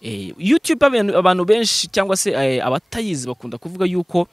YouTube abantu benshi cyangwa se abatayizi bakunda kuvuga yuko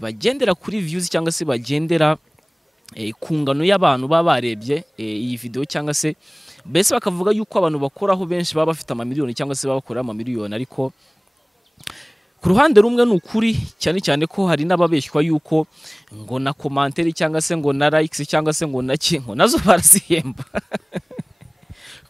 bagendera kuri views cyangwa se bagendera ku ngano y'abantu baba barebye iyi video cyangwa se mbese bakavuga yuko abantu bakoraho benshi baba bafite amamiliyoni cyangwa se baba bakorera amamiliyoni. Ariko ku ruhande rumwe ni ukuri cyane cyane ko hari n'ababeshywa yuko ngo na komanteri cyangwa se ngo na likes cyangwa se ngo na ki ngo na zo barazihemba.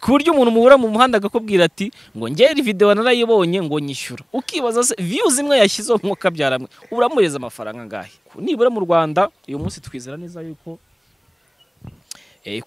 ku buryo umuntu muhura mu muhanda akakubwira ati ngo ngere video narayibonye ngo nyishyura. Ukibaza se views imwe yashyizeho mwuka byaramwe uramuhereza amafaranga angahe? Nibura mu Rwanda uyu munsi twizera neza yuko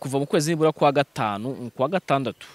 kuva mu kwezi nibura kwa gatanu kwa gatandatu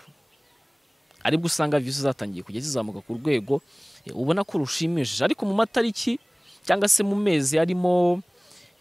ari bwo usanga views zatangiye kujya zizamuka ku rwego ubona ko rushimishije ariko mu matariki cyangwa se mu mezi arimo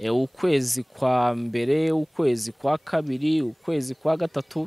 ukwezi kwa mbere ukwezi kwa kabiri ukwezi kwa gatatu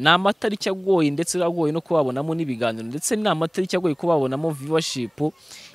ni amatariki agoye ndetse agoye no kubabonamo n'ibiganiro ndetse ni amatariki agoye kubabonamo viewership.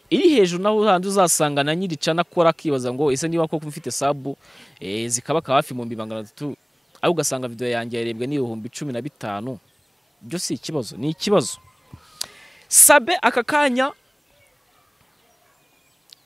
Iri hejuru naho handi uzasanga na nyiri cana akora akibaza ngo ese niba koko mfite sabu zikabaka hafi mu bihumbi magana atatu aho ugasanga video yanjye yarebwe n'ibihumbi cumi na bitanu. Byo si ikibazo ni ikibazo. Sabe aka kanya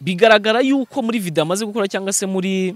bigaragara yuko muri video amaze gukora cyangwa se muri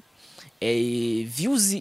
views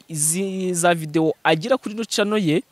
za video agira kuri no channel ye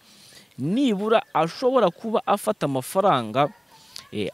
nibura ashobora kuba afata amafaranga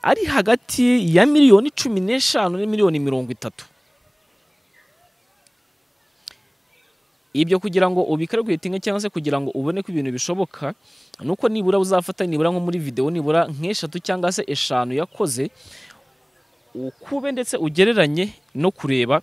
ari hagati ya miliyoni cumi n'eshanu na miliyoni mirongo itatu. Ibyo kugira ngo ubikaraguhetinge cyangwa se kugira ngo ubone ko ibintu bishoboka ni uko nibura uzafata nibura nko muri video nibura nk'eshatu cyangwa se eshanu yakoze ukube ndetse ugereranye no kureba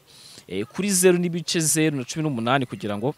kuri zeru n'ibice zeru na cumi n'umunani kugira ngo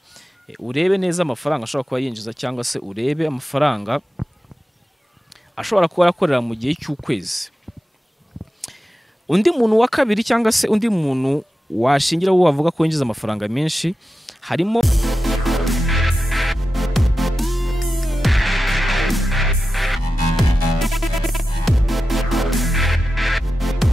urebe neza amafaranga ashobora kuba yinjiza cyangwa se urebe amafaranga ashobora kuba yakorera mu gihe cy'ukwezi. Undi muntu wa kabiri cyangwa se undi muntu washingiraho wavuga ko yinjiza amafaranga menshi harimo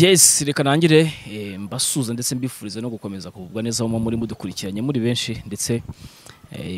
yes reka nangire mbasuza ndetse mbifuriza no gukomeza kuvugwa neza aho muri mudukurikiranye muri benshi ndetse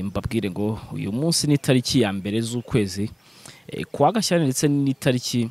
mbabwire ngo uyu munsi ni itariki ya mbere z'ukwezi kwa gashyira ndetse n'itariki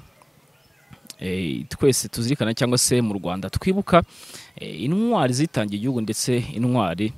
twese tuzirikana cyangwa se mu rwanda twibuka intwari zitangiye igihugu ndetse intwari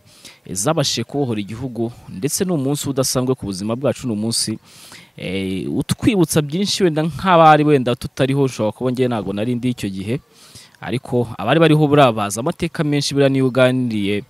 zabashije kubohora igihugu ndetse ni umunsi udasanzwe ku buzima bwacu ni umunsi utwibutsa byinshi wenda nk'abari wenda tutariho ushobora kuba ngewe ntabwo nari ndi icyo gihe. Ariko abari bariho buriya amateka menshi buriya niyo uganiriye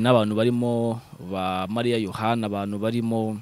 n'abantu barimo ba mariya yohana abantu barimo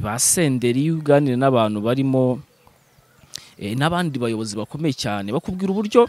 ba senderi iyo uganira n'abantu barimo n'abandi bayobozi bakomeye cyane. Bakubwira uburyo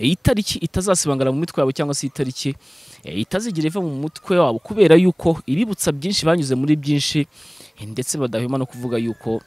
iyi tariki itazasibangana mu mitwe yabo cyangwa se iyi tariki itazigira iva mu mutwe wabo kubera yuko ibibutsa byinshi banyuze muri byinshi ndetse badahwema no kuvuga yuko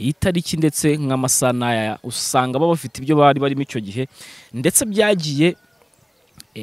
iyi tariki ndetse nk'amasaha n'aya usanga baba bafite ibyo bari barimo icyo gihe ndetse byagiye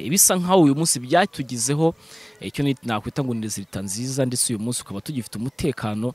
bisa nk'aho uyu munsi byatugizeho icyo nakwita ngo ni rezilita nziza ndetse uyu munsi ukaba tugifite umutekano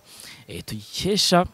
tugikesha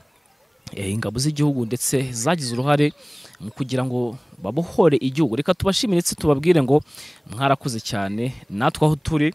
ingabo z'igihugu ndetse zagize uruhare mu kugira ngo babohore igihugu. Reka tubashimire ndetse tubabwire ngo mwarakoze cyane natwe aho turi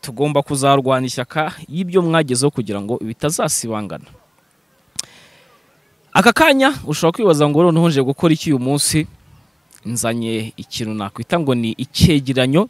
tugomba kuzarwana ishyaka y'ibyo mwagezeho kugira ngo bitazasibangana. Aka kanya ushobora kwibaza ngo noneho nje gukora iki uyu munsi? Nzanye ikintu nakwita ngo ni icyegeranyo.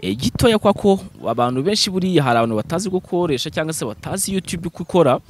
Gitoya kwa ko abantu benshi buriya hari abantu batazi gukoresha cyangwa se batazi YouTube uko ikora.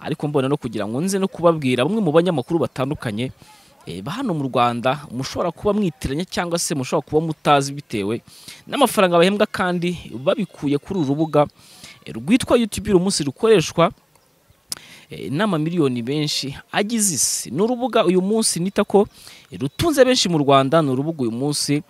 Ariko mbona no kugira ngo nze no kubabwira bamwe mu banyamakuru batandukanye ba hano mu Rwanda mushobora kuba mwitiranya cyangwa se mushobora kuba mutazi bitewe n'amafaranga bahembwa kandi babikuye kuri uru rubuga rwitwa YouTube uyu munsi rukoreshwa. N'amamiliyoni benshi agize isi. Ni urubuga uyu munsi nita ko rutunze benshi mu Rwanda ni urubuga uyu munsi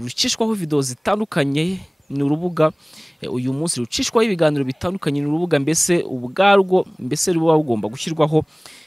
rucishwaho video zitandukanye ni urubuga eh, uyu munsi rucishwaho ibiganiro bitandukanye ni urubuga mbese ubwarwo mbese ruba rugomba gushyirwaho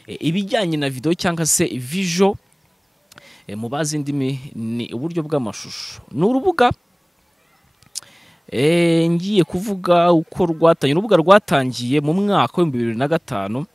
eh, ibijyanye na video cyangwa se eh, mu bazi indimi ni uburyo bw'amashusho. Ni urubuga eh, ngiye kuvuga uko rwatangiye urubuga rwatangiye mu mwaka w'ibihumbi bibiri na gatanu.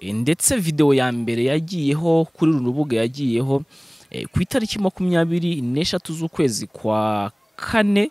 Eh, ndetse video ya mbere yagiyeho kuri uru rubuga yagiyeho eh, ku itariki makumyabiri n'eshatu z'ukwezi kwa kane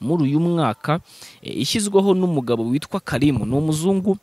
muri uyu mwaka eh, ishyizweho n'umugabo witwa Karimu ni umuzungu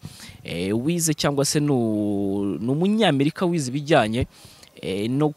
eh, wize cyangwa se ni umunyamerika wize ibijyanye eh, no,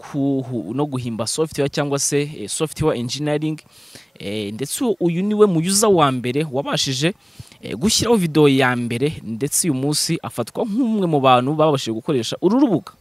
guhimba software cyangwa se eh, software engineering. eh, ndetse uyu ni we muyuza wa mbere wabashije eh, gushyiraho video ya mbere ndetse uyu munsi afatwa nk'umwe mu bantu babashije gukoresha uru rubuga.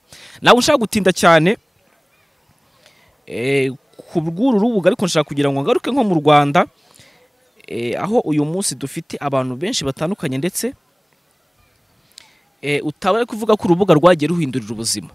Ntabwo nshaka gutinda cyane eh, ku bw'uru rubuga ariko nshaka kugira ngo ngaruke nko mu Rwanda eh, aho uyu munsi dufite abantu benshi batandukanye ndetse eh, utaba ari kuvuga ko urubuga rwagiye ruhindurira ubuzima.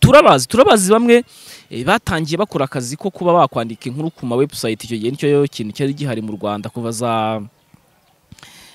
Turabazi turabazi bamwe eh, batangiye bakora akazi ko kuba bakwandika inkuru ku ma website. Icyo gihe ni cyo kintu cyari gihari mu Rwanda kuva za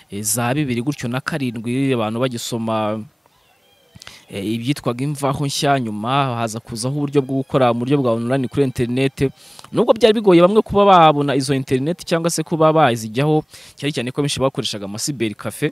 eh, za bibiri gutyo na karindwi abantu bagisoma eh, ibyitwaga imvaho nshya. Nyuma haza kuzaho uburyo bwo gukora mu buryo bwa online kuri internet. Nubwo byari bigoye bamwe kuba babona izo internet cyangwa se kuba bazijyaho cyane cyane ko benshi bakoreshaga amasiberi cafe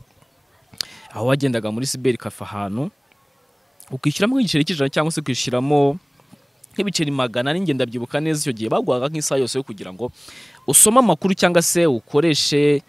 aho wagendaga muri siberi cafe ahantu ukishyiramo nk'igiceri cy'ijana cyangwa se ukishyiramo nk'ibiceri magana ane ngenda byibuka neza icyo gihe. Baguhaga nk'isaha yose yo kugira ngo usome amakuru cyangwa se ukoreshe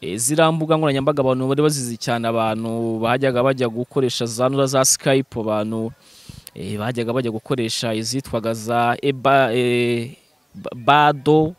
eh, ziriya mbuga nkoranyambaga. Abantu bari bazizi cyane abantu bajyaga bajya gukoresha za nura za skype abantu eh, bajyaga bajya gukoresha izitwaga za eh, ba- bado.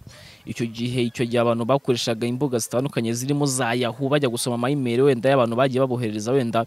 Icyo gihe icyo gihe abantu bakoreshaga imbuga zitandukanye zirimo za yahoo bajya gusoma amayimeri wenda y'abantu bagiye baboherereza wenda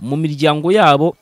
mu miryango yabo.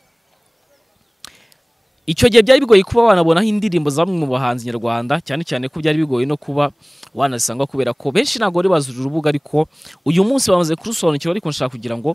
Icyo gihe byari bigoye kuba wanabonaho indirimbo za bamwe mu bahanzi nyarwanda cyane cyane ko byari bigoye no kuba wanazisanga kubera ko benshi ntabwo bari bazi uru rubuga ariko uyu munsi bamaze kurusobanukirwa ariko nshaka kugira ngo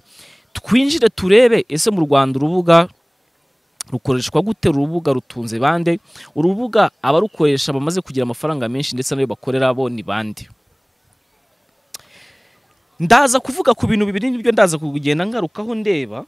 twinjire turebe ese mu Rwanda urubuga rukoreshwa gute uru rubuga rutunze bande urubuga abarukoresha bamaze kugira amafaranga menshi ndetse n'ayo bakorera bo ni bande? Ndaza kuvuga ku bintu bibiri ni byo ndaza kugenda ngarukaho ndeba.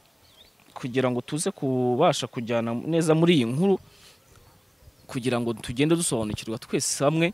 Kugira ngo tuze kubasha kujyana neza muri iyi nkuru kugira ngo tugende dusobanukirwa twese hamwe.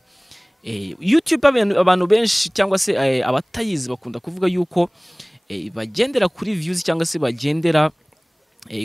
Eh, YouTube abantu, benshi cyangwa se eh, abatayizi bakunda kuvuga yuko eh, bagendera kuri views cyangwa se bagendera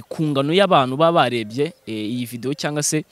ku ngano y'abantu baba barebye iyi video cyangwa se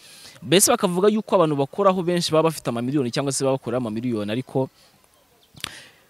mbese bakavuga yuko abantu bakoraho benshi baba bafite amamiliyoni cyangwa se baba bakorera amamiliyoni. Ariko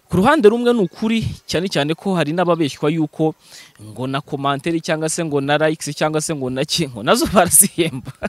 ku ruhande rumwe ni ukuri cyane cyane ko hari n'ababeshywa yuko ngo na komanteri cyangwa se ngo na likes cyangwa se ngo na ki ngo na zo barazihemba.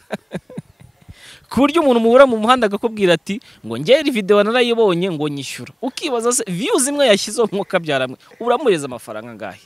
Ku buryo umuntu muhura mu muhanda akakubwira ati ngo ngeri video narayibonye ngo nyishyura. Ukibaza se views imwe yashyizeho mwuka byaramwe uramuhereza amafaranga angahe?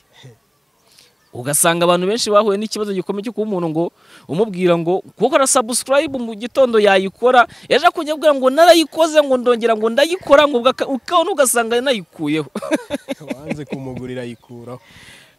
Ugasanga abantu benshi bahuye n'ikibazo gikomeye cyo kuba umuntu ngo umubwira ngo gukora subscribe mu gitondo yayikora. Ejo kujya abwira ngo narayikoze ngo ndongera ngo ndayikora ngo ukabona ugasanga yanayikuyeho wanze kumugurira yikuraho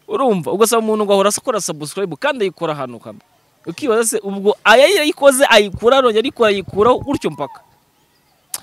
urumva ugasaba umuntu ngo ahora akora subscribe kandi ayikora ahantu hamwe. Ukibaza se ubwo aya yayikoze ayikura arongera ayikora ayikuraho gutyo mpaka.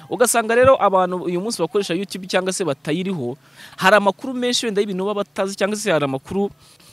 Ugasanga rero abantu uyu munsi bakoresha YouTube cyangwa se batayiriho hari amakuru menshi wenda y'ibintu baba batazi cyangwa se hari amakuru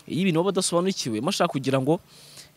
y'ibintu baba badasobanukiwe. Mashaka kugira ngo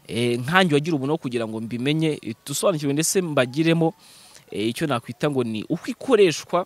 eh, nkanjye wagira ubuntu kugira ngo mbimenye eh, dusobanukirwe ndetse mbagiremo eh, icyo nakwita ngo ni uko ikoreshwa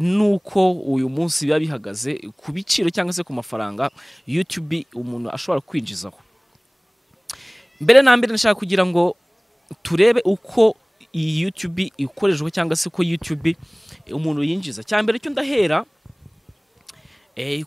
nuko uyu munsi biba bihagaze ku biciro cyangwa se ku mafaranga YouTube umuntu ashobora kwinjizaho. Mbere na mbere nashaka kugira ngo turebe uko iyi YouTube ikoreshwa cyangwa se ko YouTube eh, umuntu yinjiza. Cya mbere cyo ndahera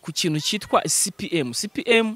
ku kintu cyitwa CPM CPM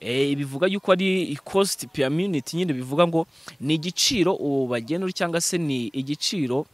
eh, bivuga yuko ari cost per minute nyine bivuga ngo ni igiciro bagenera cyangwa se ni igiciro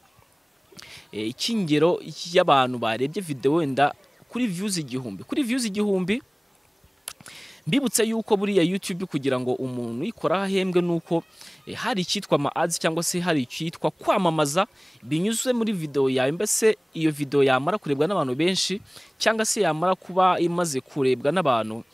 eh, cy'ingero y'abantu barebye video wenda kuri views igihumbi. Kuri views igihumbi mbibutse yuko buriya YouTube kugira ngo umuntu uyikoraho ahembwe nuko eh, hari icyitwa ama ads cyangwa se hari icyitwa kwamamaza binyuze muri video yawe. Mbese iyo video yamara kurebwa n'abantu benshi cyangwa se yamara kuba imaze kurebwa n'abantu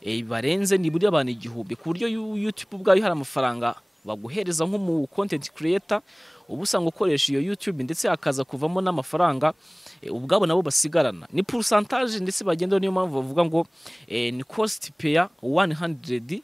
eh, barenze nibura abantu igihumbi. Ku buryo YouTube ubwayo hari amafaranga baguhereza nko mu content creator uba usanga ukoresha iyo YouTube ndetse hakaza kuvamo n'amafaranga eh, ubwabo nabo basigarana. Ni pourcentage ndetse bagenda niyo mpamvu bavuga ngo eh, ni cost payer 100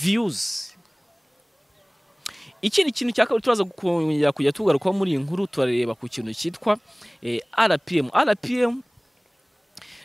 views. Ikindi kintu cya kabiri turaza kujya tugarukaho muri iyi nkuru turareba ku kintu cyitwa eh, RPM RPM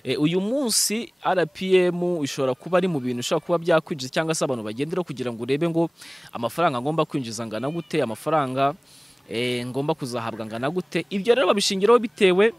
eh, uyu munsi RPM ishobora kuba ari mu bintu ushobora kuba byakwinjiza cyangwa se abantu bagendera kugira ngo urebe ngo amafaranga ngomba kwinjiza angana gute amafaranga eh, ngomba kuzahabwa angana gute. Ibyo rero babishingiraho bitewe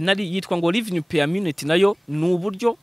nari yitwa ngo revenue per minute na yo ni uburyo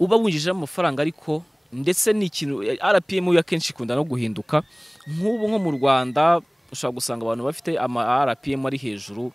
uba winjije amafaranga ariko ndetse ni ikintu RPM yo akenshi ikunda no guhinduka nk'ubu nko mu Rwanda ushobora gusanga abantu bafite ama RPM ari hejuru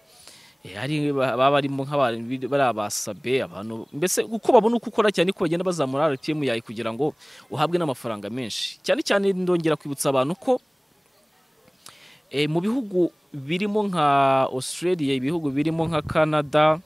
eh, baba barimo bari abasabe abantu mbese uko babona uko ukora cyane ko bagenda bazamura RPM yawe kugira ngo uhabwe n'amafaranga menshi. Cyane cyane ndongera kwibutsa abantu ko eh, mu bihugu birimo nka Australia ibihugu birimo nka Canada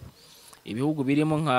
ibihugu birimo nka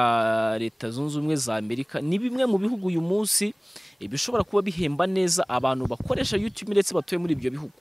leta zunze ubumwe za amerika ni bimwe mu bihugu uyu munsi eh, bishobora kuba bihemba neza abantu bakoresha youtube ndetse batuye muri ibyo bihugu.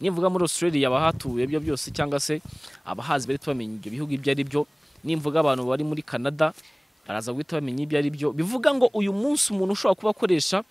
Nimvuga muri australia abahatuye ibyo byose cyangwa se abahazi bahita bamenya ibyo bihugu ibyo ari byo nimvuga abantu bari muri canada baraza guhita bamenya ibyo ari byo bivuga ngo uyu munsi umuntu ushobora kuba akoresha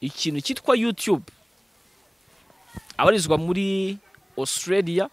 ikintu cyitwa youtube. Abarizwa muri australia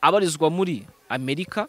abarizwa muri amerika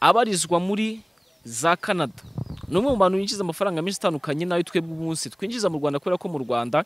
abarizwa muri za Canada. Ni umwe mu bantu binjiza amafaranga menshi atandukanye n'ayo twebwe umunsi twinjiza mu Rwanda kubera ko mu Rwanda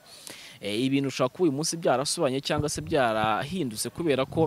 eh, ibintu ushobora kuba uyu munsi byarasobanye cyangwa se byarahindutse kubera ko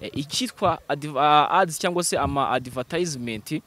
eh, icyitwa adv- ah, cyangwa se ama advertisement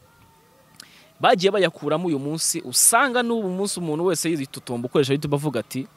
bagiye bayakuramo uyu munsi usanga n'ubu munsi umuntu wese yitutumba ukoresha YouTube avuga ati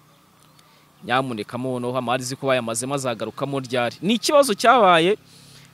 nyamuneka noneho amarizi ko bayamazemo azagarukamo ryari? Ni ikibazo cyabaye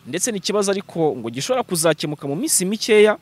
ndetse ni ikibazo ariko ngo gishobora kuzakemuka mu minsi mikeya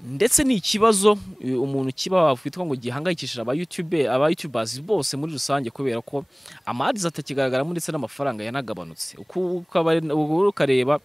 ndetse ni ikibazo eh, umuntu kiba wakwitwa ngo gihangayikishije aba YouTube aba YouTubers bose muri rusange kubera ko amadizi atakigaragaramo ndetse n'amafaranga yanagabanutse. Ukareba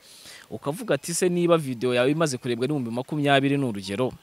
ukavuga ati se niba video yawe imaze kurebwa n'ibihumbi makumyabiri ni urugero?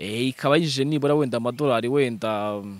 Eh, ikaba yinjije nibura wenda amadolari wenda mm,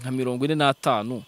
nka mirongo ine n'atanu.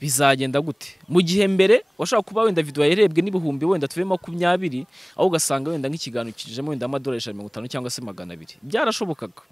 Bizagenda gute? Mu gihe mbere washobora kuba wenda video yarebwe n'ibihumbi wenda tuve makumyabiri aho ugasanga wenda nk'ikiganiro kijemo wenda amadolari ijana na mirongo itanu cyangwa se magana abiri. Byarashobokaga.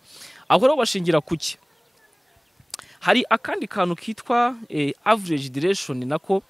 Aho rero bashingira ku ki hari akandi kantu kitwa eh, average duration nako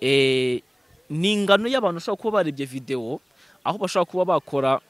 eh, ni ingano y'abantu bashobora kuba barebye video aho bashobora kuba bakora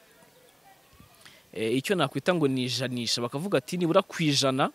eh, icyo nakwita ngo ni ijanisha. Bakavuga ati nibura ku ijana.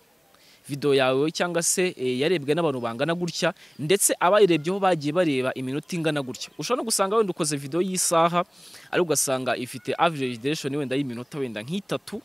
Video yawe cyangwa se eh, yarebwe n'abantu bangana gutya ndetse abayirebyeho bagiye bareba iminota ingana gutya. Ushobora no gusanga wenda ukoze video y'isaha ariko ugasanga ifite average duration wenda y'iminota wenda nk'itatu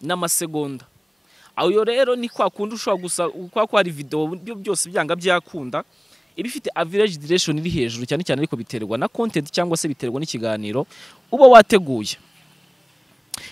n'amasegonda. Aho yo rero ni kwa kundi ushobora gusa kwa ko hari video byo byose byanga byakunda iba ifite average duration iri hejuru cyane cyane ariko biterwa na content cyangwa se biterwa n'ikiganiro uba wateguye.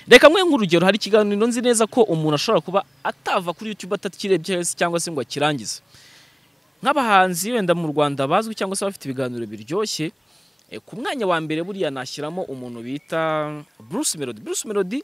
Reka mwe nk'urugero hari ikiganiro nzi neza ko umuntu ashobora kuba atava kuri YouTube atakirebye cyangwa se ngo akirangize. Nk'abahanzi wenda mu Rwanda bazwi cyangwa se bafite ibiganiro biryoshye eh, ku mwanya wa mbere buriya nashyiramo umuntu bita Bruce Melody. Bruce Melody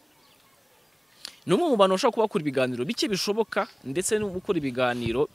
ni umwe mu bantu bashobora kuba bakora ibiganiro bike bishoboka ndetse no gukora ibiganiro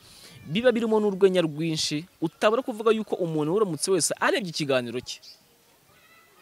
biba birimo n'urwenya rwinshi utabura kuvuga yuko umuntu uramutse wese arebye ikiganiro cye.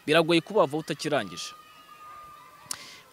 Biragoye kuba wava utakirangije.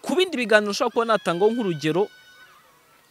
Ku bindi biganiro ushobora kuba natangaho nk'urugero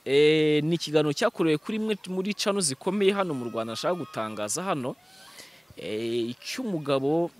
eh, ni ikiganiro cyakorewe kuri imwe muri cano zikomeye hano mu Rwanda nashaka gutangaza hano eh, icy'umugabo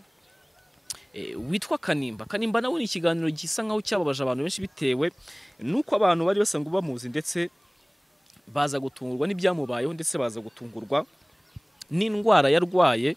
eh, witwa Kanimba. Kanimba nawe ni ikiganiro gisa nkaho cyababaje abantu benshi bitewe nuko abantu bari basanzwe bamuzi ndetse baza gutungurwa n'ibyamubayeho ndetse baza gutungurwa n'indwara yarwaye.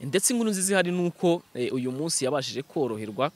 Ndetse inkuru nziza ihari ni uko uyu munsi yabashije koroherwa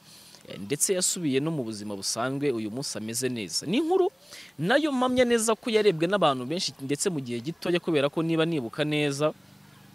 ndetse yasubiye no mu buzima busanzwe uyu munsi ameze neza. Ni inkuru na yo mpamya neza ko yarebwe n'abantu benshi ndetse mu gihe gitoya kubera ko niba nibuka neza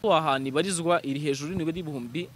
ahantu ibarizwa iri hejuru y'ibihumbi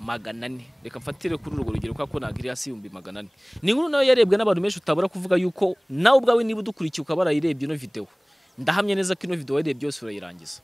magana ane. Reka mfatire kuri urwo rugero kuko ntabwo iri hasi y'ibihumbi magana ane. Ni inkuru na yo yarebwe n'abantu benshi utabura kuvuga yuko nawe ubwawe niba udukurikiye ukaba warayirebye ino videwo ndahamya neza ko ino videwo wayirebye yose urayirangiza.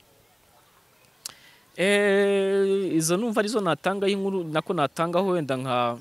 Eh, izo numva ari zo natangaho inkuru nako natangaho wenda nka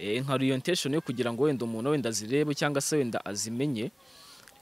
nka orientation yo kugira ngo wenda umuntu wenda azirebe cyangwa se wenda azimenye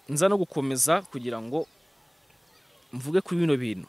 nza no gukomeza kugira ngo mvuge kuri bino bintu.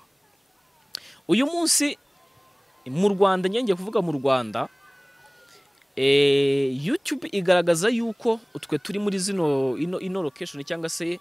Uyu munsi mu rwanda ngiye kuvuga mu rwanda eh, youtube igaragaza yuko twe turi muri zino ino, ino location cyangwa se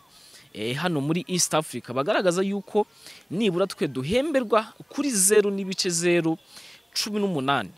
eh, hano muri east africa bagaragaza yuko nibura twe duhemberwa kuri zeru n'ibice zeru cumi n'umunani.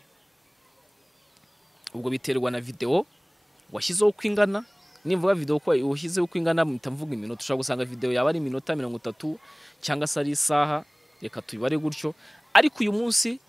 Ubwo biterwa na videwo washyizeho uko ingana nimvuga videwo ko washyizeho uko ingana mpita mvuga iminota. Ushobora gusanga videwo yaba ari iminota mirongo itatu cyangwa se ari isaha. Reka tubibare gutyo. Ariko uyu munsi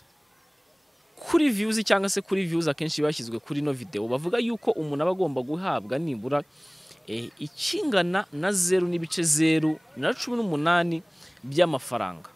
kuri views cyangwa se kuri views akenshi bashyizwe kuri ino videwo bavuga yuko umuntu aba agomba guhabwa nibura eh, ikingana na zeru n'ibice zeru na cumi n'umunani by'amafaranga.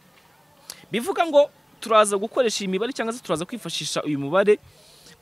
Bivuga ngo turaza gukoresha iyi mibare cyangwa se turaza kwifashisha uyu mubare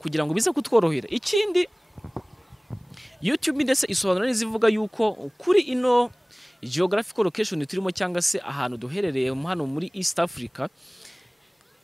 kugira ngo bize kutworohera. Ikindi YouTube ndetse isobanura neza ivuga yuko kuri ino geographical location turimo cyangwa se ahantu duherereye hano muri East Africa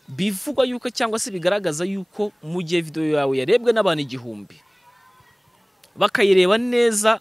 bivugwa yuko cyangwa se bigaragaza yuko mu gihe video yawe yarebwe n'abantu igihumbi bakayireba neza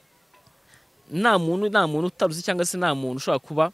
nta muntu nta muntu utaruzi cyangwa se nta muntu ushobora kuba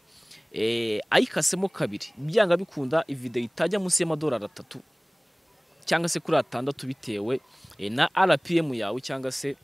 eh, ayikasemo kabiri. Byanga bikunda video itajya munsi y'amadolari atatu. Cyangwa se kuri atandatu bitewe eh, na RPM yawe cyangwa se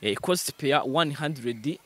eh, cost per 100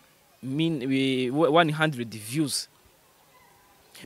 min, eh, 100 views.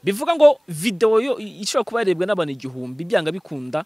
Bivuga ngo video yo ishobora kuba yarebwa n'abantu igihumbi byanga bikunda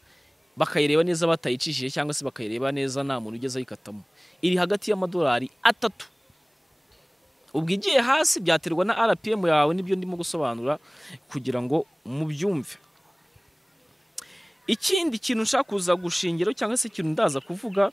bakayireba neza batayicishije cyangwa se bakayireba neza nta muntu ugeze ayikatamo. Iri hagati y'amadolari atatu. Ubwo igiye hasi byaterwa na RPM yawe ni byo ndimo gusobanura kugira ngo mubyumve. Ikindi kintu nshaka kuza gushingiraho cyangwa se ikintu ndaza kuvuga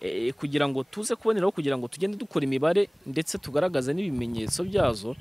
eh, kugira ngo tuze kuboneraho kugira ngo tugende dukora imibare ndetse tugaragaze n'ibimenyetso byazo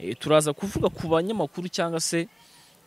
eh, turaza kuvuga ku banyamakuru cyangwa se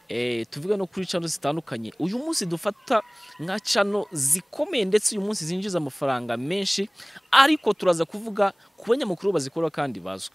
eh, tuvuge no kuri channel zitandukanye. Uyu munsi dufata nka channel zikomeye ndetse uyu munsi zinjiza amafaranga menshi ariko turaza kuvuga ku banyamakuru bazikora kandi bazwi.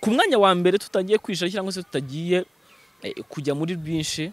Ku mwanya wa mbere tutagiye kwishyura cyangwa se tutagiye kujya muri rwinshi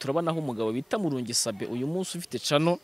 turabonaho umugabo bita Murungi Sabe uyu munsi ufite channel.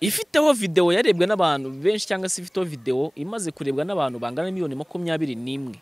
Ifiteho videwo yarebwe n'abantu benshi cyangwa se ifiteho videwo imaze kurebwa n'abantu bangana na miliyoni makumyabiri n'imwe.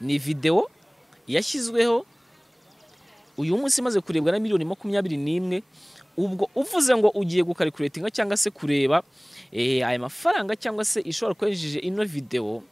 Ni videwo yashyizweho uyu munsi imaze kurebwa na miliyoni makumyabiri n'imwe ubwo uvuze ngo ugiye gukarikuretinga cyangwa se kureba eh, aya mafaranga cyangwa se ishobora yinjije ino videwo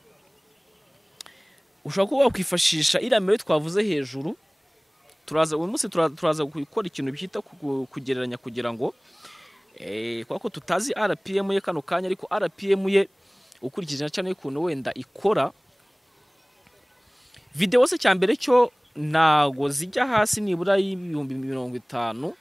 ushobora kuba wakwifashisha iriya mibare twavuze hejuru turaza uyu munsi tura- turaza gukora ikintu bita ku- kugereranya kugira ngo eh, kubera ko tutazi RPM ye kano kanya ariko RPM ye ukurikije na channel y'ukuntu wenda ikora. Video se cya mbere cyo ntago zijya hasi nibura y'ibihumbi mirongo itanu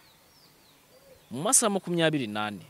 mu masaha makumyabiri n'ane.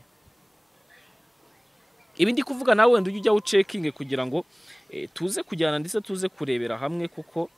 Ibi ndi kuvuga nawe wenda ujye ujyaho ucekinge kugira ngo eh, tuze kujyana ndetse tuze kurebera hamwe kuko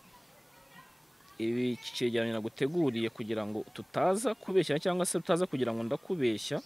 ibi cyegeranyo naguteguriye kugira ngo tutaza kubeshya cyangwa se tutaza kugira ngo ndakubeshya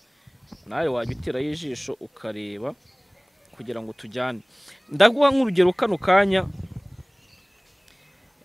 nawe wajya uteraho ijisho ukareba kugira ngo tujyane. Ndaguha nk'urugero kano kanya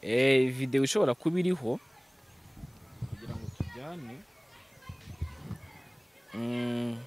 eh, videwo ishobora kuba iriho kugira ngo tujyane. Mm.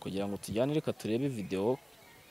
kugira ngo tujyane reka turebe videwo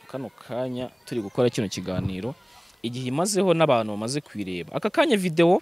kano kanya turi gukora kino kiganiro. Igihe imazeho n'abantu bamaze kuyireba. Aka kanya videwo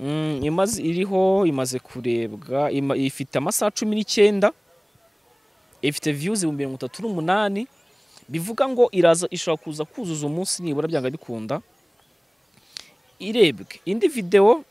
mm, iriho imaze kurebwa ifite amasaha cumi n'icyenda ifite views ibihumbi mirongo itatu n'umunani bivuga ngo iraza ishobora kuza kuzuza umunsi nibura byanga bikunda irebwe. Indi videwo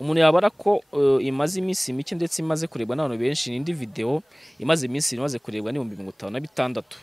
umuntu yabara ko eh, imaze iminsi mike ndetse imaze kurebwa n'abantu benshi ni indi videwo imaze iminsi imaze kurebwa n'ibihumbi mirongo itanu na bitandatu.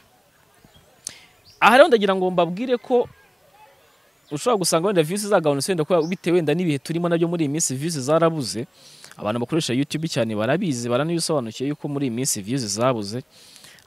Aha rero ndagira ngo mbabwire ko ushobora gusanga wenda views zagabanutse wenda bitewe wenda n'ibihe turimo na byo muri iyi minsi views zarabuze abantu bakoresha YouTube cyane barabizi baranibisobanukiye yuko muri iyi minsi views zabuze.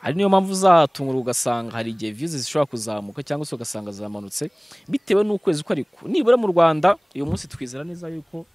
Ari niyo mpamvu uzatungura ugasanga hari igihe views zishobora kuzamuka cyangwa se ugasanga zamanutse bitewe n'ukwezi uko ariko nibura mu Rwanda uyu munsi twizera neza yuko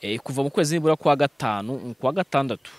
eh, kuva mu kwezi nibura kwa gatanu kwa gatandatu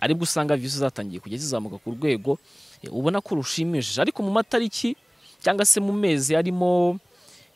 ari bwo usanga views zatangiye kujya zizamuka ku rwego eh, ubona ko rushimishije. Ariko mu matariki cyangwa se mu mezi arimo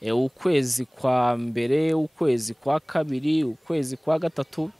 eh, ukwezi kwa mbere ukwezi kwa kabiri ukwezi kwa gatatu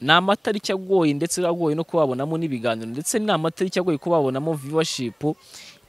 ni amatariki agoye ndetse agoye no kubabonamo n'ibiganiro ndetse ni amatariki agoye kubabonamo viewership.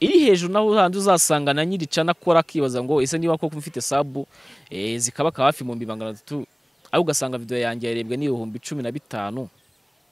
Iri hejuru naho handi uzasanga na nyiri cana akora akibaza ngo ese niba koko mfite sabu eh, zikabaka hafi mu magana atatu? Ariko ugasanga video yanjye yarebwe n'ibihumbi cumi na bitanu.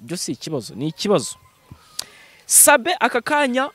Byo si ikibazo ni ikibazo. Sabe aka kanya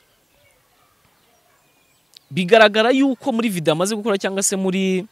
bigaragara yuko muri video amaze gukora cyangwa se muri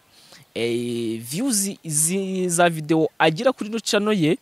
eh, views izi- za video agira kuri no channel ye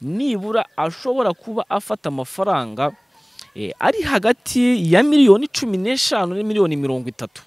nibura ashobora kuba afata amafaranga eh, ari hagati ya miliyoni cumi n'eshanu na miliyoni mirongo itatu.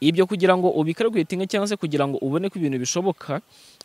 Ibyo kugira ngo ubikaraguhitinge cyangwa se kugira ngo ubone ko ibintu bishoboka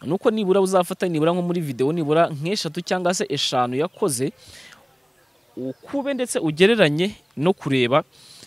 nuko nibura uzafata nibura nko muri video nibura nk'eshatu cyangwa se eshanu yakoze ukube ndetse ugereranye no kureba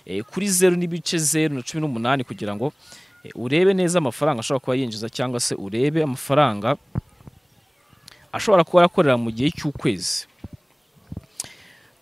eh, kuri zeru n'ibice zeru na cumi n'umunani kugira ngo eh, urebe neza amafaranga ashobora kuba yinjiza cyangwa se urebe amafaranga ashobora kuba yakorera mu gihe cy'ukwezi.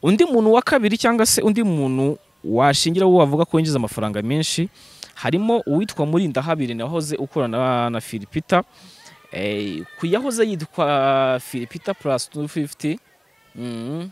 Undi muntu wa kabiri cyangwa se undi muntu washingiraho wavuga ko yinjiza amafaranga menshi harimo uwitwa Murindahabiri nahoze ukorana na, Philipita eh, ku yahoze yitwa Philipita plus 250 mm.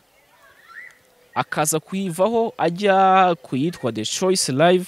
akaza kuyivaho ajya ku yitwa The Choice Live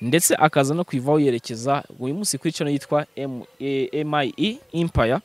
ndetse akaza no kuyivaho yerekeza uyu munsi kuri channel yitwa M- eh, MIE Empire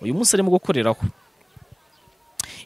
uyu munsi arimo gukoreraho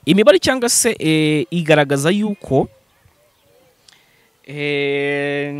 imibare cyangwa se eh, igaragaza yuko eh,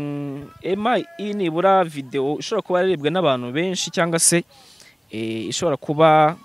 MIE nibura video ishobora kuba yarebwe n'abantu benshi cyangwa se eh, ishobora kuba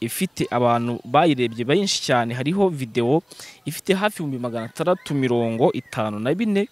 ifite abantu bayirebye benshi cyane. Hariho video ifite hafi ibihumbi magana atandatu mirongo itanu na bine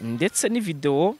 ndetse ni video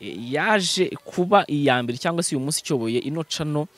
eh, yaje kuba iya mbere cyangwa se uyu munsi icoboye ino cano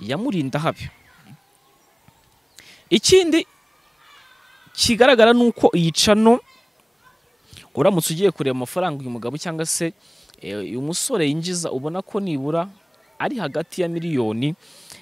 yamurinda habi ikindi kigaragara ni uko iyi cano uramutse ugiye kureba amafaranga uyu mugabo cyangwa se eh, uyu musore yinjiza ubona ko nibura ari hagati ya miliyoni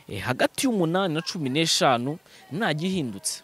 eh, hagati y'umunani na cumi n'eshanu nta gihindutse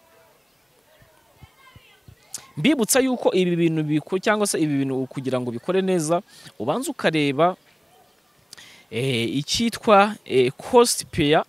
mbibutsa yuko ibi bintu biko cyangwa se ibi bintu kugira ngo bikore neza ubanza ukareba eh, icyitwa cost pair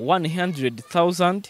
100,000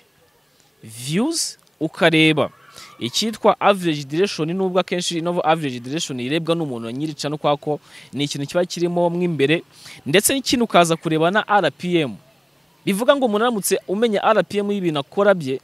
views ukareba. Icyitwa average duration nubwo akenshi ino average duration irebwa n'umuntu nyirica no kwako ni ikintu kiba kirimo mo imbere ndetse n'ikindi ukaza kureba na RPM bivuga ngo umuntu aramutse umenya RPM y'ibintu akora bye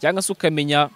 cyangwa se ukamenya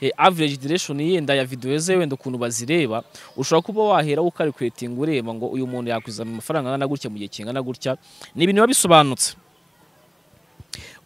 eh, average duration yenda ya video ze wenda ukuntu bazireba ushobora kuba wahera ukalculating ureba ngo uyu muntu yakwizana amafaranga angana gutya mu gihe kingana gutya ni ibintu biba bisobanutse.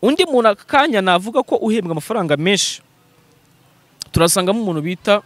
Undi muntu aka kanya navuga ko uhembwa amafaranga menshi. Turasangamo umuntu bita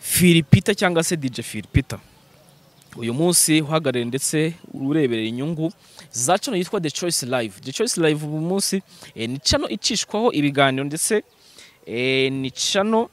Philipita cyangwa se DJ Philipita uyu munsi uhagarariye ndetse ureberera inyungu za cano yitwa The Choice Live. The Choice Live uyu munsi eh, ni cano icishwaho ibiganiro ndetse eh, ni cano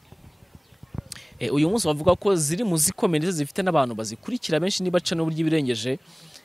eh, uyu munsi bavuga ko ziri mu zikomeye ndetse zifite n'abantu bazikurikira benshi. Niba cano burya ibirengeje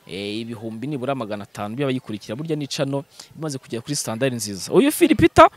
ibihumbi nibura magana atanu by'abayikurikira burya ni cano imaze kugera kuri standard nziza. Uyu Philipita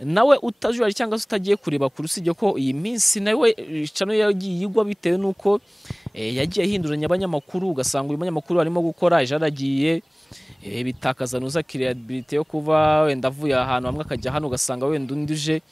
nawe utajurari cyangwa se utagiye kureba kure usibye ko iyi minsi nawe eh, cano yagiye igwa bitewe n'uko eh, yagiye ahinduranya abanyamakuru ugasanga uyu munyamakuru arimo gukora ejo aragiye eh, bitakaza nuza kiriyabilite yo kuba wenda avuye ahantu hamwe akajya hano ugasanga wenda undi uje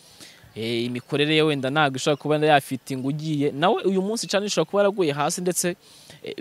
imikorere ye wenda ntabwo ishobora kuba yafitinga ugiye. Nawe uyu munsi cano ishobora kuba yaraguye hasi ndetse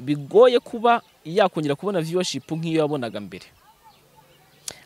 bigoye kuba yakongera kubona viewership nk'iyo yabonaga mbere.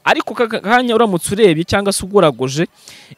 Ariko kanya uramutse urebye cyangwa se ugoragoje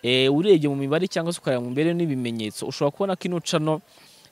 eh, urebye mu mibare cyangwa se ukareba mu mbere n'ibimenyetso ushobora kubona ko ino cano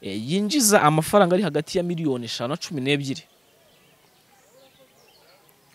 eh, yinjiza amafaranga ari hagati ya miliyoni eshanu na cumi n'ebyiri.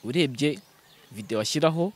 Urebye video ashyiraho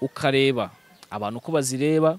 ukareba abantu uko bazireba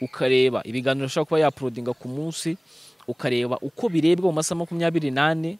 ukareba ibiganiro ashobora kuba yaprodinga ku munsi ukareba uko birebwa mu masaha makumyabiri n'ane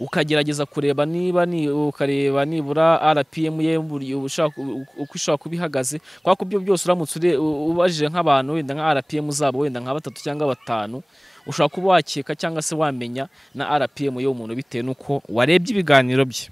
ukagerageza kureba niba ni ukareba nibura RPM ye uko ishobora kuba ihagaze. Kwa ko byo byose uramutse ubajije nk'abantu wenda nka RPM zabo wenda nka batatu cyangwa batanu ushobora kuba wakeka cyangwa se wamenya na RPM y'umuntu bitewe n'uko warebye ibiganiro bye.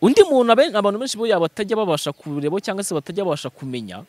Undi muntu abantu benshi buriya batajya babasha kureba cyangwa se batajya babasha kumenya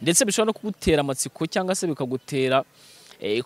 ndetse bishobora no kugutera amatsiko cyangwa se bikagutera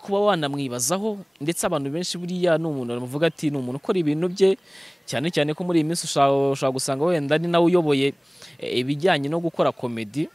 kuba wanamwibazaho ndetse abantu benshi buriya ni umuntu bavuga ati ni umuntu ukora ibintu bye. Cyane cyane ko muri iyi minsi ushobora gusanga wenda ni nawe uyoboye eh, ibijyanye no gukora komedi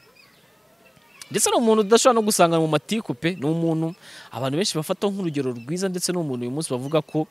ndetse ni umuntu udashobora no gusanga mu matiku pe ni umuntu abantu benshi bafataho nk'urugero rwiza ndetse ni umuntu uyu munsi bavuga ko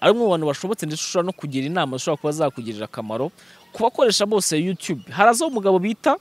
ari umwe mu bantu bashobotse ndetse ushobora no kugira inama zishobora kuba zakugirira akamaro ku bakoresha bose YouTube. Harazaho umugabo bita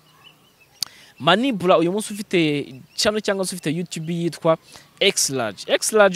Manibura uyu munsi ufite channel cyangwa se ufite YouTube yitwa X Large.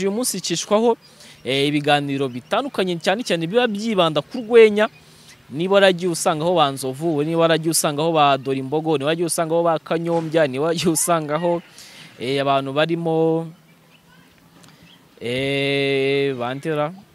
Uyu munsi icishwaho eh, ibiganiro bitandukanye cyane cyane biba byibanda ku rwenya. Niba waragiye usangaho ba nzovu niba waragiye usangaho ba dore imbogo niba waragiye usangaho ba kanyombya niba waragiye usangaho eh, abantu barimo eh,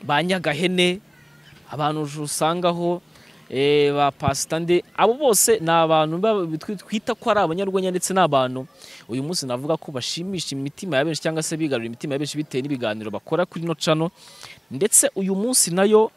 ba nyagahene. Abantu usangaho ba pasitande abo bose ni abantu ba- twi- twita ko ari abanyarwenya ndetse n'abantu uyu munsi navuga ko bashimisha imitima ya benshi cyangwa se bigarurira imitima ya benshi bitewe n'ibiganiro bakora kuri ino cano ndetse uyu munsi na yo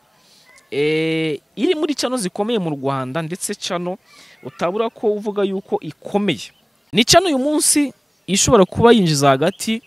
eh, iri muri cano zikomeye mu rwanda ndetse cano utabura ko uvuga yuko ikomeye. Ni cano uyu munsi ishobora kuba yinjiza hagati eh,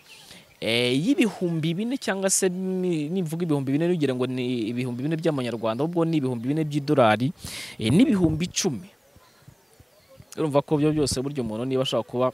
y'ibihumbi bine cyangwa se ni- nivuga ibihumbi bine nugira ngo ni ibihumbi bine by'amanyarwanda ahubwo ni ibihumbi bine by'idolari eh, n'ibihumbi icumi. Urumva ko byo byose burya umuntu niba ashobora kuba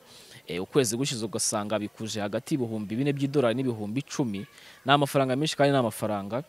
eh, ukwezi gushize ugasanga bikuje hagati y'ibihumbi bine by'idolari n'ibihumbi icumi. Ni amafaranga menshi kandi ni amafaranga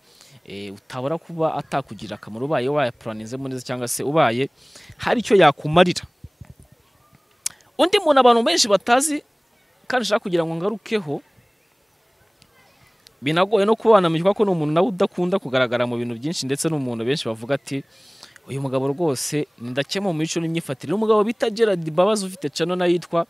eh, utabura kuba atakugirira akamaro ubaye wayapuranizemo neza cyangwa se ubaye hari icyo yakumarira. Undi muntu abantu benshi batazi kandi nshaka kugira ngo ngarukeho binagoye no kuba wanamenya ko ni umuntu nawe udakunda kugaragara mu bintu byinshi ndetse n'umuntu benshi bavuga ati uyu mugabo rwose ni mu mico n'imyifatire. Ni umugabo bita Gerard Mbabazi ufite channel na yo yitwa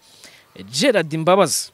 Gerard Mbabazi.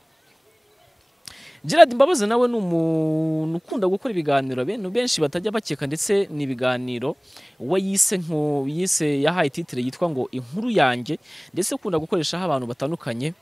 Gerard Mbabazi nawe ni umuntu ukunda gukora ibiganiro abantu benshi batajya bakeka ndetse ni ibiganiro we yise nko yise yahaye titire yitwa ngo inkuru yanjye ndetse ukunda gukoreshaho abantu batandukanye. Eh,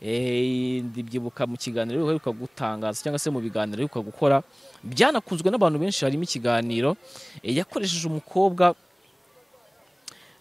ndibyibuka mu kiganiro uheruka gutangaza cyangwa se mu biganiro uheruka gukora byanakunzwe n'abantu benshi harimo ikiganiro eh, yakoresheje umukobwa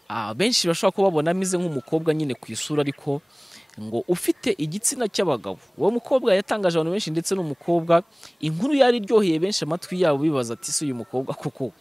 ah, benshi bashobora kuba babona ameze nk'umukobwa nyine ku isura ariko ngo ufite igitsina cy'abagabo. Uwo mukobwa yatangaje abantu benshi ndetse n'umukobwa inkuru yari iryoheye benshi amatwi yabo bibaza ati si uyu mukobwa koko?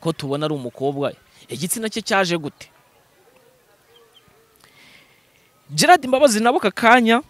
Ko tubona ari umukobwa igitsina cye cyaje gute? Gerard Mbabazi nabo aka kanya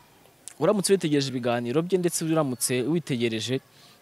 uramutse witegereje ibiganiro bye ndetse uramutse witegereje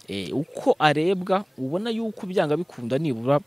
eh, uko arebwa ubona yuko byanga bikunda nibura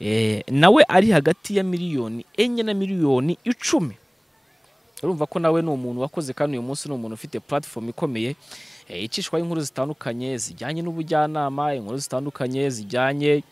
eh, nawe ari hagati ya miliyoni enye na miliyoni icumi. Urumva ko nawe ni umuntu wakoze kandi uyu munsi ni umuntu ufite platform ikomeye. Icishwaho inkuru zitandukanye zijyanye n'ubujyanama inkuru zitandukanye zijyanye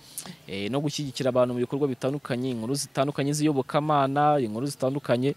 eh, no gushyigikira abantu mu bikorwa bitandukanye inkuru zitandukanye z'iyobokamana inkuru zitandukanye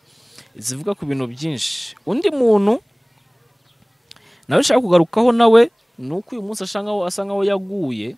zivuga ku bintu byinshi. Undi muntu nawe nshaka kugarukaho nawe ni uko uyu munsi asa nkaho yaguye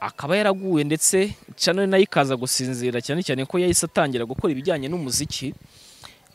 akaba yaraguye ndetse channel na yo ikaza gusinzira cyane cyane ko yahise atangira gukora ibijyanye n'umuziki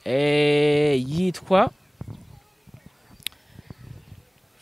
eh, yitwa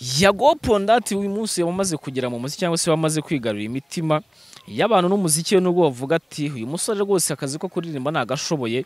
Yago Pondati uyu munsi wamaze kugera mu muziki cyangwa se wamaze kwigarurira imitima y'abantu n'umuziki we nubwo bavuga ati uyu musore rwose akazi ko kuririmba ntagashoboye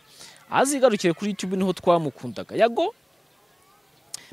azigarukire kuri YouTube ni ho twamukundaga. Yago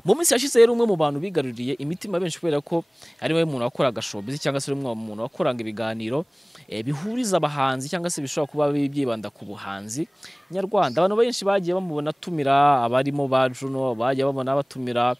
mu minsi yashize yari umwe mu bantu bigaruriye imitima benshi kubera ko ari we muntu wakoraga showbiz cyangwa se umwe mu muntu wakoraga ibiganiro eh, bihuriza abahanzi cyangwa se bishobora kuba byibanda ku buhanzi. Nyarwanda abantu benshi bagiye bamubona atumira abarimo ba Juno bagiye babona batumira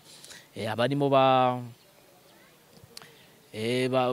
abarimo ba eh, ba,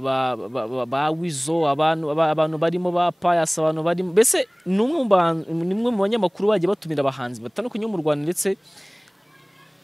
ba, wizo abantu aba- abantu barimo ba payas abantu barimo mbese ni umwe mu banyamakuru bagiye batumira abahanzi batandukanye mu Rwanda ndetse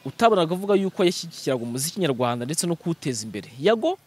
utabonaga avuga yuko yashyigikiraga umuziki nyarwanda ndetse no kuwuteza imbere. Yago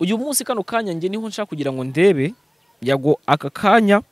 uyu munsi kano kanya njye ni ho nshaka kugira ngo ndebe yago aka kanya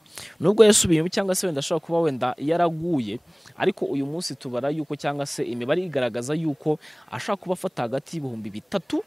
nubwo yasubiyemo cyangwa se wenda ashobora kuba wenda yaraguye ariko uyu munsi tubara yuko cyangwa se imibare igaragaza yuko ashobora kuba afata hagati y'ibihumbi bitatu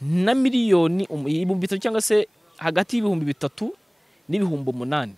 na miliyoni um- ibihumbi bitatu cyangwa se hagati y'ibihumbi bitatu n'ibihumbi umunani.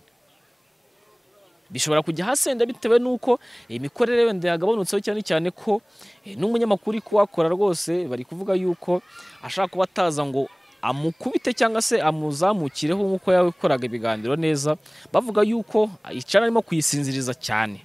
Bishobora kujya hasi wenda bitewe n'uko imikorere wenda yagabanutseho cyane cyane ko eh, n'umunyamakuru uri kuhakora rwose bari kuvuga yuko ashaka kuba ataza ngo amukubite cyangwa se amuzamukireho nk'uko yakoraga ibiganiro neza bavuga yuko icara arimo kuyisinziriza cyane.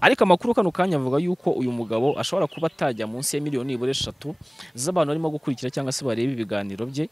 Ariko amakuru kano kanya avuga yuko uyu mugabo ashobora kuba atajya munsi ya miliyoni nibura eshatu z'abantu barimo gukurikira cyangwa se bareba ibiganiro bye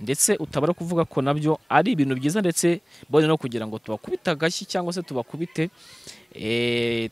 ndetse utabara kuvuga ko na byo ari ibintu byiza ndetse bone no kugira ngo tubakubite agashyi cyangwa se tubakubite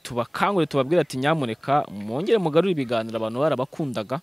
tubakangure tubabwire ati nyamuneka mwongere mugarure ibiganiro abantu barabakundaga.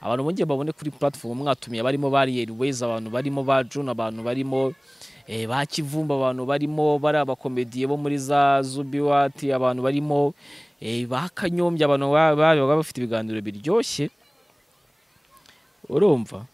Abantu bongeye babone kuri platform mwatumiye barimo ba Airways abantu barimo ba John abantu barimo eh, ba Kivumba abantu barimo bari abakomediye bo muri za Zubiwati abantu barimo eh, ba Kanyombya abantu ba- ba- baba bafite ibiganiro biryoshye. Urumva?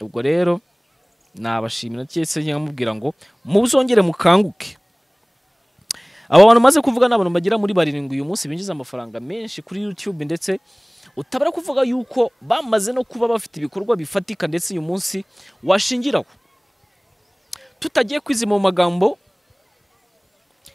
Ubwo rero nabashimira cyese nkamubwira ngo muzongere mukanguke. Aba bantu maze kuvuga ni abantu bagera muri barindwi uyu munsi binjiza amafaranga menshi kuri YouTube ndetse utabara kuvuga yuko bamaze no kuba bafite ibikorwa bifatika ndetse uyu munsi washingiraho. Tutagiye kwizima mu magambo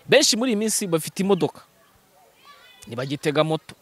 benshi muri iyi minsi bafite imodoka. Ntibagitega moto.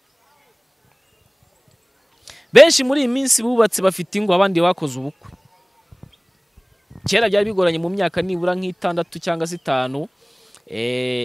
Benshi muri iyi minsi bubatse bafite ingo abandi bakoze ubukwe. Kera byari bigoranye mu myaka nibura nk'itandatu cyangwa se itanu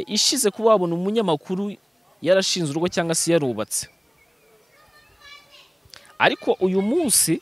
ishize kuba wabona umunyamakuru yarashinze urugo cyangwa se yarubatse. Ariko uyu munsi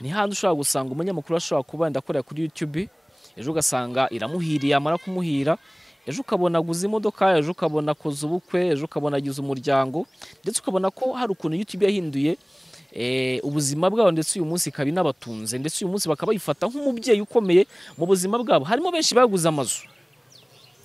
ni handi ushobora gusanga umunyamakuru ashobora kuba wenda akorera kuri YouTube ejo ugasanga iramuhiriye yamara kumuhira ejo ukabona aguze imodoka ejo ukabona akoze ubukwe ejo ukabona agize umuryango ndetse ukabona ko hari ukuntu YouTube yahinduye eh, ubuzima bwabo ndetse uyu munsi ikaba inabatunze ndetse uyu munsi bakaba bayifata nk'umubyeyi ukomeye mu buzima bwabo. Harimo benshi baguze amazu.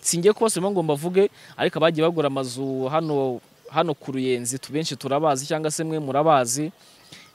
Singiye kubasoma ngo mbavuge ariko abagiye bagura amazu hano hano ku ruyenzi benshi turabazi cyangwa se mwe murabazi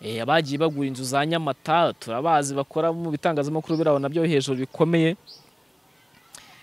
Eh, abagiye bagura inzu za nyamata turabazi bakora mu bitangazamakuru birabo na byo hejuru bikomeye.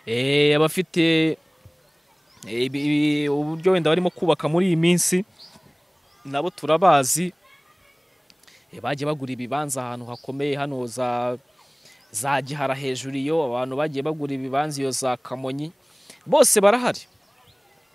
Eh, abafite eh, uburyo wenda barimo kubaka muri iyi minsi nabo turabazi. Bagiye bagura ibibanza ahantu hakomeye hano za za gihara hejuru iyo abantu bagiye bagura ibibanza iyo za kamonyi. Bose barahari.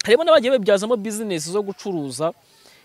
Harimo n'abagiye babyazamo bizinesi zo gucuruza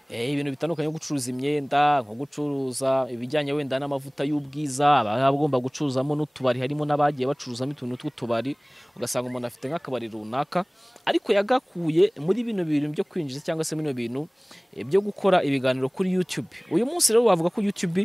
eh, ibintu bitandukanye nko gucuruza imyenda nko gucuruza ibijyanye wenda n'amavuta y'ubwiza abagomba gucuruzamo n'utubari. Harimo n'abagiye bacuruzamo utuntu tw'utubari ugasanga umuntu afite nk'akabari runaka. Ariko yagakuye muri bino bintu byo kwinjiza cyangwa se bino bintu eh, byo gukora ibiganiro kuri YouTube. Uyu munsi rero wavuga ko YouTube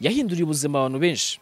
yahinduriye ubuzima abantu benshi.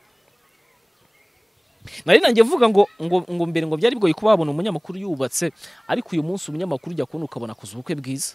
Nari nanjye mvuga ngo ngo ngo mbere ngo byari bigoye kuba wabona umunyamakuru yubatse ariko uyu munsi umunyamakuru ujya kubona ukabona akoze ubukwe bwiza.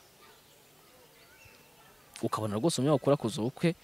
Ukabona rwose umunyamakuru akoze ubukwe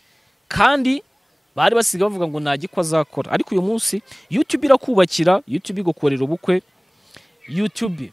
kandi bari basigaye bavuga ngo nta gikwa azakora. Ariko uyu munsi YouTube irakubakira YouTube igukorera ubukwe. YouTube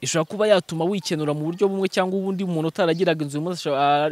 ishobora kuba yatuma wikenura mu buryo bumwe cyangwa ubundi umuntu utaragiraga inzu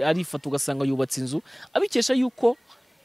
arifata ugasanga yubatse inzu. Abikesha yuko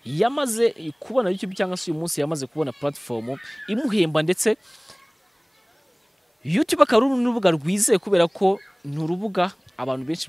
yamaze kubona YouTube cyangwa se uyu munsi yamaze kubona platform imuhemba ndetse YouTube akaba ari urubuga rwizeye kubera ko ni urubuga abantu benshi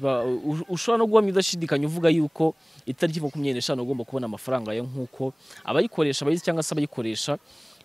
ushobora no guhamya udashidikanya uvuga yuko itariki makumyabiri n'eshanu ugomba kubona amafaranga yo nk'uko abayikoresha abayizi cyangwa se abayikoresha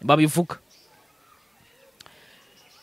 babivuga.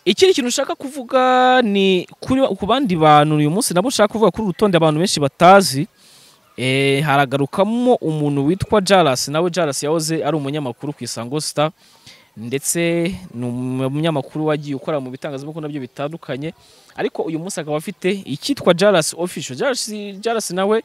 Ikindi kintu ushaka kuvuga ni ku bandi bantu uyu munsi nabo ushaka kuvuga kuri uru rutonde abantu benshi batazi. Haragarukamo umuntu witwa Jaras nawe Jaras yahoze ari umunyamakuru ku Isango Star ndetse ni umunyamakuru wagiye ukora mu bitangazamakuru na byo bitandukanye ariko uyu munsi akaba afite icyitwa Jaras Official. Jaras, Jaras nawe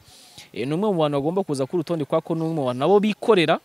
eh, ni umwe mu bantu bagomba kuza kuri urutonde kwa ko ni umwe mu bantu nabo bikorera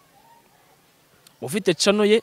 ufite channel ye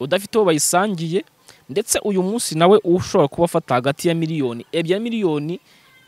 udafite uwo bayisangiye ndetse uyu munsi nawe ushobora kuba afata hagati ya miliyoni ebyiri miliyoni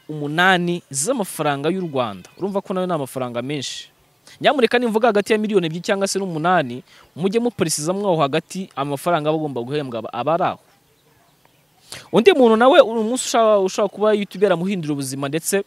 umunani z'amafaranga y'u Rwanda. Urumva ko nawe ni amafaranga menshi. Nyamuneka nimvuga hagati ya miliyoni ebyiri cyangwa se n'umunani mujye muperesiza mwaho hagati amafaranga aba agomba guhembwa aba- aba ari aho. Undi muntu nawe uyu munsi ushobora kuba YouTube yaramuhindura ubuzima ndetse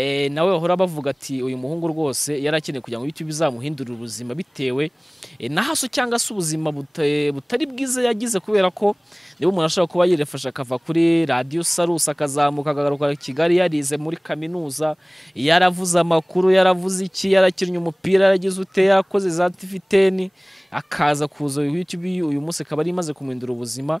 nawe bahora bavuga ati uyu muhungu rwose yari akeneye kugira ngo YouTube izamuhindurire ubuzima bitewe eh, na haso cyangwa se ubuzima buta- butari bwiza yagize kubera ko niba umuntu ashobora kuba yirefasha akava kuri radiyo sarusi akazamuka akagaruka Kigali yarize muri kaminuza yaravuze amakuru yaravuze iki yarakinnye umupira yaragize ute yarakoze za tifiteni akaza kuza uyu munsi akaba ari imaze kumuhindura ubuzima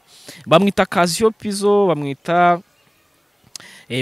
bamwita Casio Pizzo bamwita eh,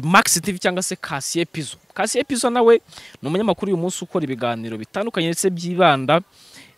Max TV cyangwa se Casio Pizzo Casio Pizzo nawe ni umunyamakuru uyu munsi ukora ibiganiro bitandukanye ndetse byibanda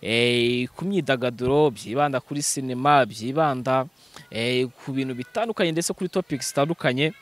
eh, ku myidagaduro byibanda kuri sinema byibanda eh, ku bintu bitandukanye ndetse kuri topics zitandukanye.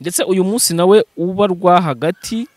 Ndetse uyu munsi nawe ubarwa hagati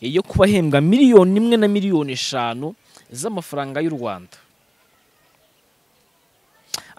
yo kuba ahembwa miliyoni imwe na miliyoni eshanu z'amafaranga y'u Rwanda.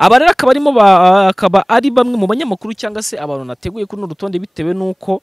Aba rero akaba arimo ba- akaba ari bamwe mu banyamakuru cyangwa se abantu nateguye kuri runo rutonde bitewe n'uko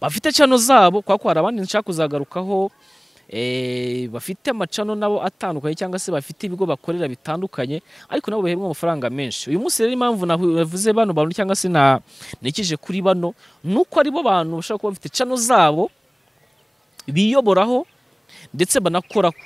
bafite cano zabo kubera ko hari abandi nshaka kuzagarukaho eh, bafite amacano nabo atandukanye cyangwa se bafite ibigo bakorera bitandukanye ariko nabo bahembwa amafaranga menshi. Uyu munsi rero impamvu navuze bano bantu cyangwa se nikije kuri bano nuko ari bo bantu bashobora kuba bafite cano zabo biyoboraho ndetse banakoraho.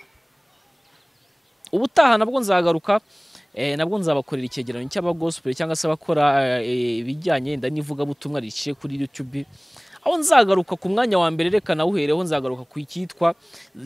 Ubutaha nabwo nzagaruka nabwo nzabakorera icyegeranyo cy'abagospel cyangwa se abakora eh, ibijyanye wenda n'ivugabutumwa riciye kuri YouTube. Aho nzagaruka ku mwanya wa mbere reka nawuhereho nzagaruka ku icyitwa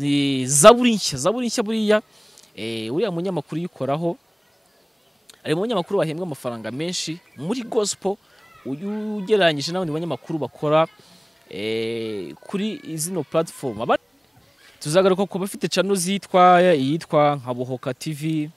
eh, zaburi nshya. Zaburi nshya buriya eh, uriya munyamakuru uyikoraho ari mu banyamakuru bahembwa amafaranga menshi muri gospel ugereranyije n'abandi banyamakuru bakora eh, kuri zino platform. Tuzagaruka ku bafite channel zitwa iyitwa nka Bohoka TV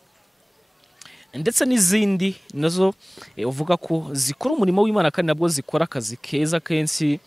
ndetse n'izindi na zo eh, uvuga ko zikora umurimo w'Imana kandi nabwo zikora akazi keza kenshi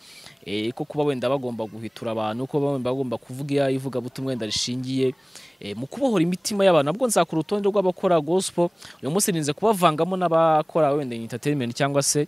eh, ko kuba wenda bagomba guhitura abantu ko wenda bagomba kuvuga ivugabutumwa wenda rishingiye eh, mu kubohora imitima y'abantu. Nabwo nzakora urutonde rw'abakora gospel uyu munsi ninze kubavangamo n'abakora wenda entertainment cyangwa se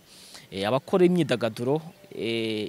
abakora imyidagaduro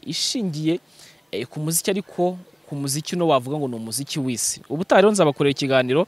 ishingiye ku muziki ariko ku muziki uno wavuga ngo ni umuziki w'isi. Ubutaha rero nzabakorera ikiganiro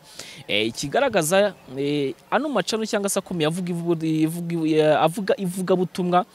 eh, kigaragaza eh, ano macano cyangwa se akomeye avuga ivuga- ivuga- avuga ivugabutumwa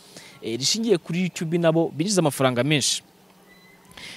eh, rishingiye kuri YouTube nabo binjiza amafaranga menshi.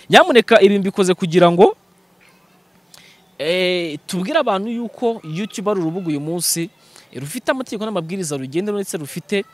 Nyamuneka ibi mbikoze kugira ngo tubwire abantu yuko YouTube ari urubuga uyu munsi rufite amategeko n'amabwiriza rugenda ndetse rufite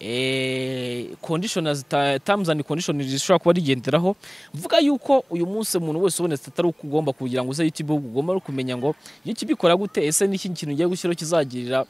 eh, conditions ta- terms and conditions zishobora kuba rigenderaho. Mvuga yuko uyu munsi umuntu wese ubonetse atari ugomba kugira ngo uze ahubwo ugomba no kumenya ngo YouTube ikora gute? Ese n'iki kintu ugiye gushyiraho kizagirira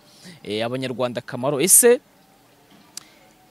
eh, abanyarwanda akamaro? Ese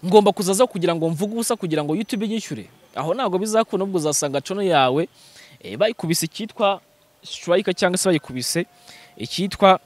ngomba kuzaza kugira ngo mvuge ubusa kugira ngo YouTube inyishyure? Aho ntabwo bizakunda ubwo uzasanga channel yawe eh, bayikubise icyitwa strike cyangwa se bayikubise icyitwa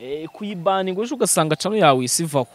eh, kuyibaninga ejo ugasanga channel yawe isivaho.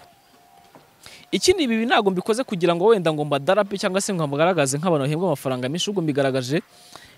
Ikindi ibi ntabwo mbikoze kugira ngo wenda ngo mbadarape cyangwa se ngo mbagaragaze nk'abantu bahembwa amafaranga menshi ahubwo mbigaragaje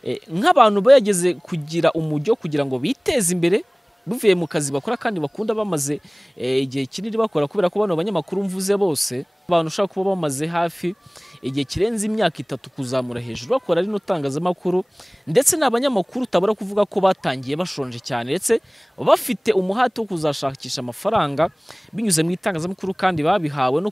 eh, nk'abantu bageze kugira umujyo kugira ngo biteze imbere bivuye mu kazi bakora kandi bakunda bamaze eh, igihe kinini bakora kubera ko bano banyamakuru mvuze bose abantu ushobora kuba bamaze hafi igihe kirenze imyaka itatu kuzamura hejuru bakora rino tangazamakuru ndetse n'abanyamakuru utabura kuvuga ko batangiye bashonje cyane ndetse bafite umuhati wo kuzashakisha amafaranga binyuze mu itangazamakuru kandi babihawe no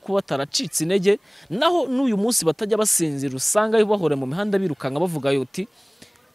kuba bataracitse intege naho n'uyu munsi batajya basinzira usanga bahora mu mihanda birukanka bavuga yuti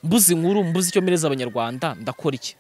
mbuze inkuru mbuze icyo mpereza abanyarwanda ndakora iki?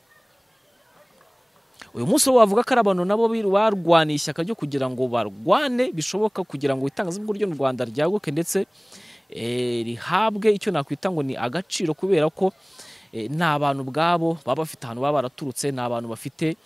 Uyu munsi wo wavuga ko ari abantu nabo barwaniye ishyaka ryo kugira ngo barwane bishoboka kugira ngo itangazamakuru ryo mu Rwanda ryaguke ndetse eh, rihabwe icyo nakwita ngo ni agaciro kubera ko eh, ni abantu ubwabo baba bafite ahantu baba baraturutse ni abantu bafite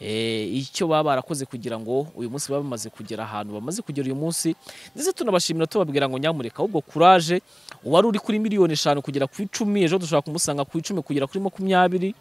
icyo baba barakoze kugira ngo uyu munsi baba bamaze kugera ahantu bamaze kugera uyu munsi ndetse tunabashimira tubabwira ngo nyamureka ahubwo kuraje uwari uri kuri miliyoni eshanu kugera ku icumi ejo dushobora kumusanga ku icumi kugera kuri makumyabiri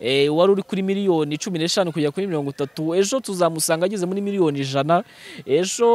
eh, uwari uri kuri miliyoni cumi n'eshanu kugera kuri mirongo itatu ejo tuzamusanga ageze muri miliyoni ijana ejo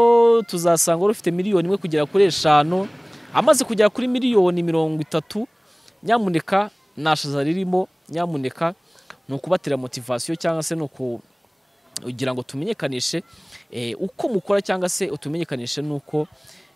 tuzasanga wari ufite miliyoni imwe kugera kuri eshanu amaze kugera kuri miliyoni mirongo itatu nyamuneka nashaza ririmo nyamuneka ni ukubatera motivasiyo cyangwa se ni uku kugira ngo tumenyekanishe eh, uko mukora cyangwa se utumenyekanishe nuko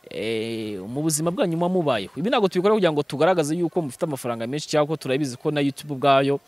eh, mu buzima bwanyu muba mubayeho. Ibi ntabwo tubikora kugira ngo tugaragaze yuko mufite amafaranga menshi cyangwa ko turabizi ko na YouTube ubwayo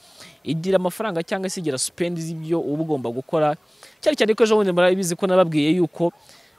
igira amafaranga cyangwa se igira spend z'ibyo uba ugomba gukora. Cyane cyane ko ejo bundi murabizi ko nababwiye yuko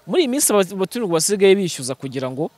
muri iyi minsi abatumirwa basigaye bishyuza kugira ngo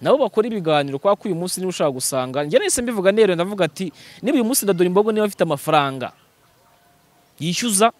nabo bakora ibiganiro kwa ko uyu munsi niba ushaka gusanga. Njye nahise mbivuga nero ndavuga ati niba uyu munsi ndadora imbogo niba afite amafaranga yishyuza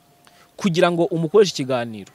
kugira ngo umukoreshe ikiganiro.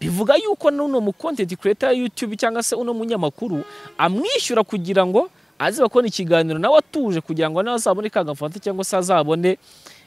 Bivuga yuko n'uno mu content creator ya YouTube cyangwa se uno munyamakuru amwishyura kugira ngo aze bakora ikiganiro nawe atuje kugira ngo nawe azabone ka cyangwa se azabone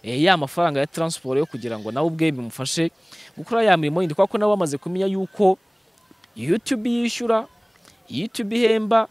eh, ya mafaranga ya transport yo kugira ngo nawe ubwe bimufashe gukora ya mirimo yindi. Kuko nawe bamaze kumenya yuko YouTube yishyura YouTube ihemba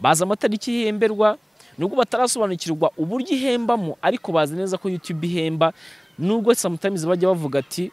bazi amatariki ihemberwa nubwo batarasobanukirwa uburyo ihembamo ariko bazi neza ko YouTube ihemba nubwo sometimes bajya bavuga ati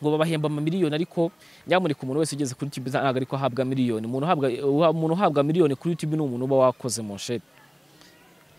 ngo babahemba amamiliyoni ariko nyamuneka umuntu wese ugeze kuri YouTube ntabwo ariko ahabwa miliyoni. Umuntu uhabwa miliyoni kuri YouTube ni umuntu uba wakoze mu nsheri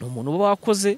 ni umuntu uba wakoze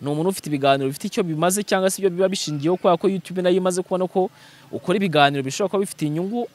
ni umuntu ufite ibiganiro bifite icyo bimaze cyangwa se ibyo biba bishingiyeho kubera ko YouTube na yo imaze kubona ko ukora ibiganiro bishobora kuba bifitiye inyungu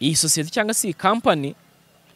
iyi sosiyete cyangwa se iyi kampani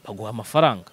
baguha amafaranga.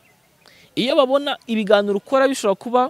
Iyo babona ibiganiro ukora bishobora kuba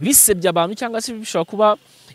bisebya abantu cyangwa se bishobora kuba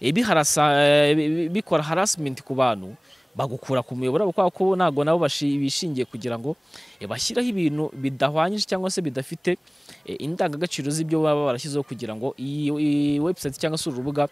eh, eh, bi- bikora harassment ku bantu bagukura ku muyoboro kubera ko ntabwo nabo bishingiye kugira ngo eh, bashyiraho ibintu bidahwanyije cyangwa se bidafite indangagaciro z'ibyo baba barashyizeho kugira ngo iyi website cyangwa se uru rubuga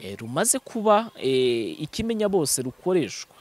eh, rumaze kuba ikimenya bose rukoreshwa.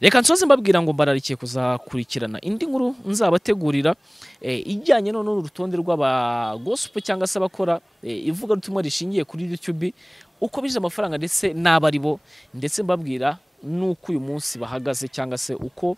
Reka nsoze mbabwira ngo mbararikiye kuzakurikirana. Indi nkuru nzabategurira eh, ijyanye no n'urutonde rw'abagosipo cyangwa se abakora eh, ivugabutumwa rishingiye kuri YouTube uko binjiza amafaranga ndetse n'abo ari bo ndetse mbabwira n'uko uyu munsi bahagaze cyangwa se uko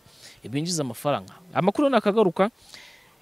binjiza amafaranga. Amakuru nakagaruka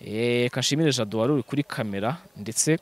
eh, kashimire jado wari uri kuri kamera ndetse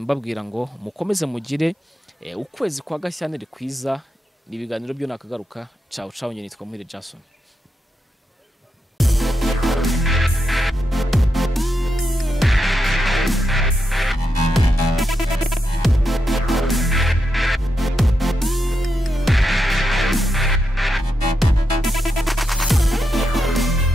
mbabwira ngo mukomeze mugire ukwezi kwa gashyantare kwiza ni ibiganiro byo nakagaruka cawu cawu nyine nitwa muhire jason